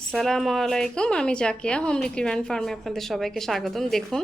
আসসালামু আলাইকুম, আমি জাকিয়া হোম রিক্রিমেন্ট ফার্মে আপনাদের সবাইকে স্বাগতম। দেখুন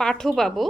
পাঠু বাবু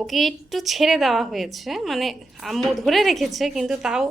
ওকে একটু ছেড়ে দেওয়া হয়েছে মানে আম্মু ধরে রেখেছে, কিন্তু তাও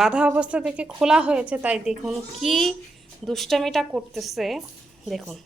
বাধা অবস্থা থেকে খোলা হয়েছে, তাই দেখুন কি দুষ্টামিটা করতেছে। দেখুন,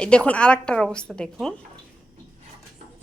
এই দেখুন আর অবস্থা, দেখুন।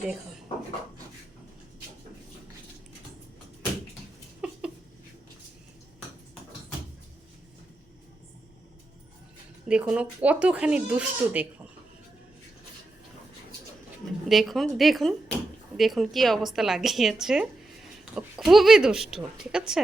দেখুন। দেখুন, ও কতখানি দুষ্টু দেখুন। দেখুন দেখুন দেখুন কি অবস্থা লাগিয়েছে। ও খুবই দুষ্টু, ঠিক আছে?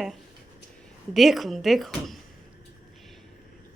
দেখুন দেখুন।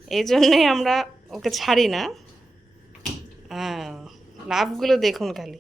এই জন্যই আমরা ওকে ছাড়ি না। হ্যাঁ লাভগুলো দেখুন খালি।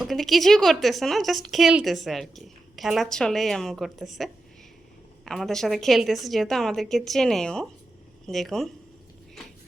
ও কিন্তু কিছুই করতেছে না জাস্ট খেলতেছে আর কি। খেলার ছলেই এমন করতেছে। আমাদের সাথে খেলতেছে, যেহেতু আমাদেরকে চেনে ও। দেখুন।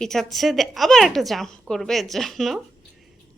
পিছাচ্ছে আবার একটা জাম্প করবে এর জন্য।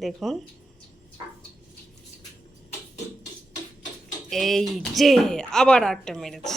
দেখুন। এই যে আবার আটটা মেরেছে।